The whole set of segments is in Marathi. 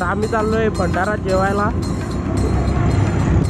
तर आम्ही चाललोय भंडारा जेवायला.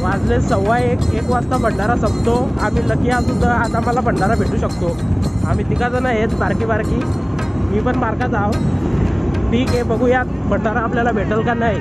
वाजले सव्वा एक एक वाजता भंडारा संपतो. आम्ही लकी असून आज आता भंडारा भेटू शकतो. आम्ही तिघाजण आहेत बारकी बारकी. मी पण बारकाच आहो ठीक आहे बघूयात भंडारा आपल्याला भेटेल का नाही.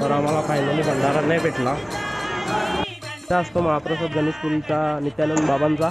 तर आम्हाला फायनली भंडारा नाही भेटला. असतो महाप्रसाद गणेशपुरीचा नित्यानंद बाबांचा.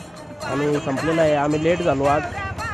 आणि संपलेला आहे. आम्ही लेट झालो आज.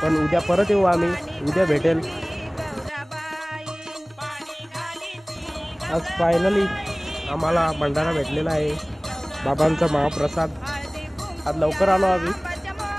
पण उद्या परत येऊ आम्ही. उद्या भेटेल. आज फायनली आम्हाला भंडारा भेटलेला आहे. बाबांचा महाप्रसाद. आज लवकर आलो आम्ही.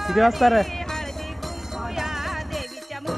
किती वाजता रे?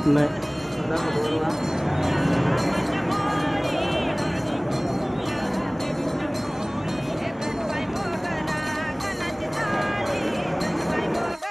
नाही.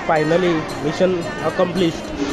finally mission accomplished.